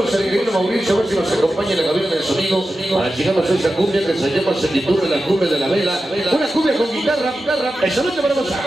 al ingeniero Mauricio a ver si nos acompaña en la cabina del sonido para llegarnos a esa cumbia que se llama Sentitura, la cumbia de la vela. Una cumbia con guitarra, guitarra. Esa noche para gozar.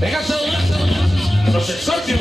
Pegaso, los exorcios,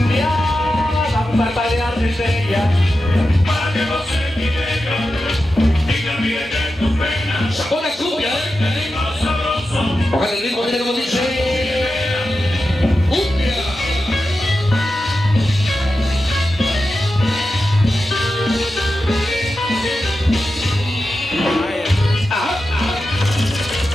ritmo de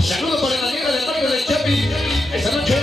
Saludos para la niega del barrio de Chapi. Esta noche.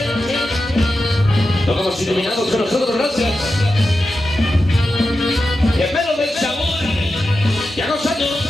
Tocamos iluminados con nosotros, gracias. Y espero del sabor. Años.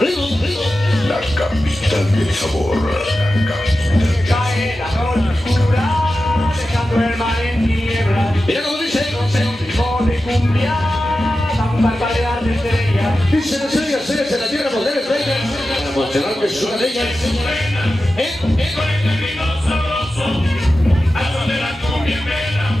Ritmo, ritmo. La capital del sabor. Dice no sería seres en la tierra moderna vengan para mostrar que son ellas. ¿Eh? ¿Eh?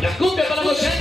La cumbia para ¿eh?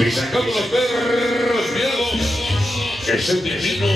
Y sacando los perros miedos. Es el divino,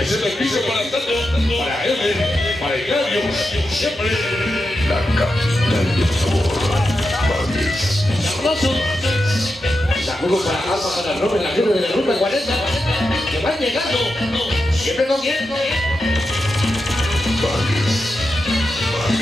es el piso para tanto, para él, para Igario, siempre. La capital del sabor. Sabroso. Saludos para Alma, para Robert, la gente de la Ruta 40, que van llegando. Siempre. Vales.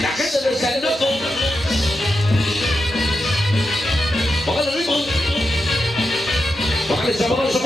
La gente del Salenoco. Póngale ritmo. Póngale sabroso,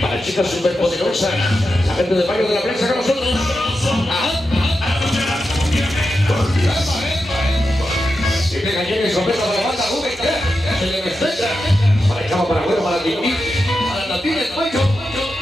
Para chicas superpoderosas. La gente de Barrio de la Prensa con nosotros. Ajá. Y me cañé en sorpresa para la banda Rubén. Se le respeta. Para el chavo, para el abuelo, para el Titi. Para la tía del Pancho.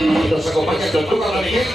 Y nos acompaña el Tortuga, la Miguel.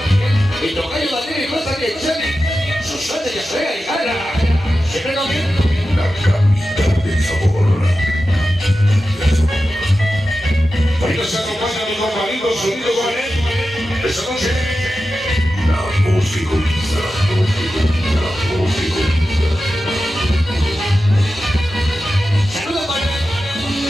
Y Tocayo, tía y Rosa, que Chevy. Su suerte que juega y gana. Siempre con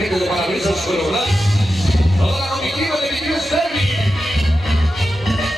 gente de Parabrisas Colorado. Toda la comitiva de Vivius Derby.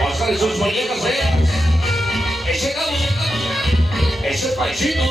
Oscar y sus muñecas, eh. Ese cabo. Ese paisito.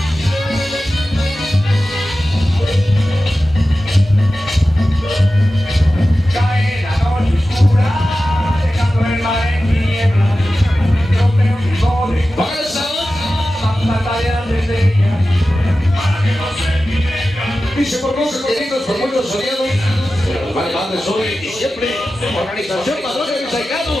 Padres hoy y siempre. Organización Padrón de Saicano.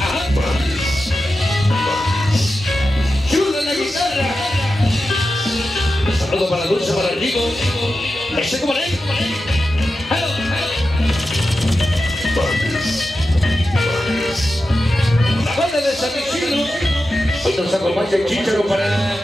Ajá. Chulo en la guitarra. Saludo para Dulce, para el Rico. Ese como él. La banda de San Isidro. Hoy nos acompaña el Chicharo para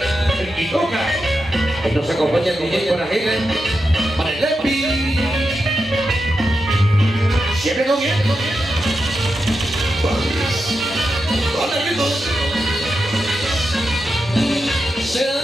el Quitoca. Hoy nos acompaña el DJ para Helen, Bien. Ritmo. Sea,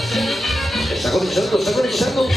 Está comenzando, está comenzando.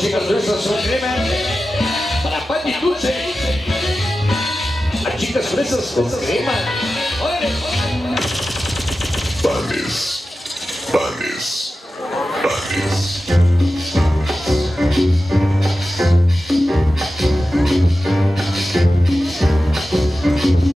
Chicas fresas con crema. Para Pati Dulce. Las chicas fresas con crema.